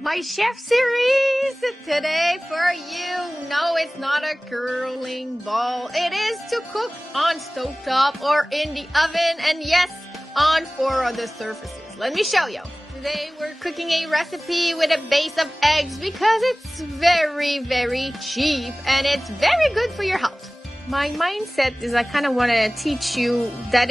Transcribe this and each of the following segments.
My chef series today for you. No, it's not a curling ball. It is to cook on stovetop or in the oven. And yes, on four other surfaces. Let me show you. Today we're cooking a recipe with a base of eggs because it's very, very cheap and it's very good for your health. My mindset is I kind of want to teach you that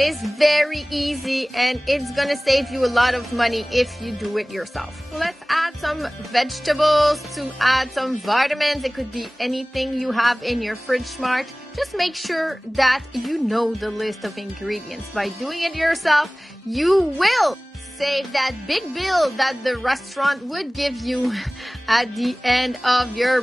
is very easy and it's going to save you a lot of money if you do it yourself. Let's some vegetables to add some vitamins. It could be anything you have in your FridgeSmart. Just make sure that you know the list of ingredients. By doing it yourself, you will save that big bill that the restaurant would give you at the end of your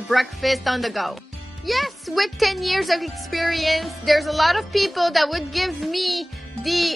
breakfast on the go. Yes, with 10 years of experience, there's a lot of people that would give me the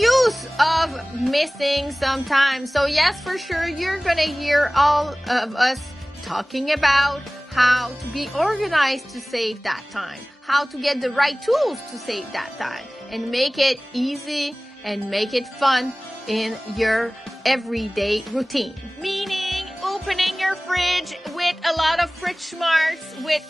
excuse of missing sometimes. So, yes, for sure, you're gonna hear all of us talking about how to be organized to save that time, how to get the right tools to save that time, and make it easy and make it fun in your everyday routine. Meaning, opening your fridge with a lot of FridgeSmarts with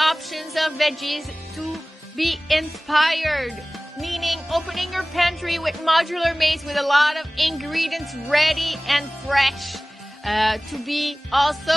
options of veggies to be inspired. Meaning opening your pantry with Modular Mates with a lot of ingredients ready and fresh uh, to be also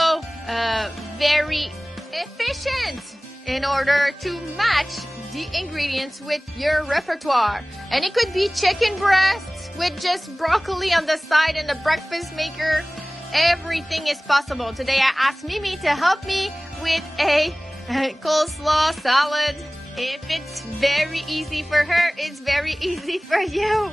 uh, very efficient in order to match the ingredients with your repertoire. And it could be chicken breasts with just broccoli on the side and a breakfast maker everything is possible. Today I asked Mimi to help me with a coleslaw salad. If it's very easy for her, it's very easy for you.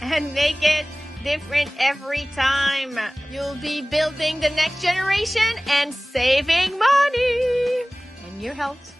And make it different every time. You'll be building the next generation and saving money and your health.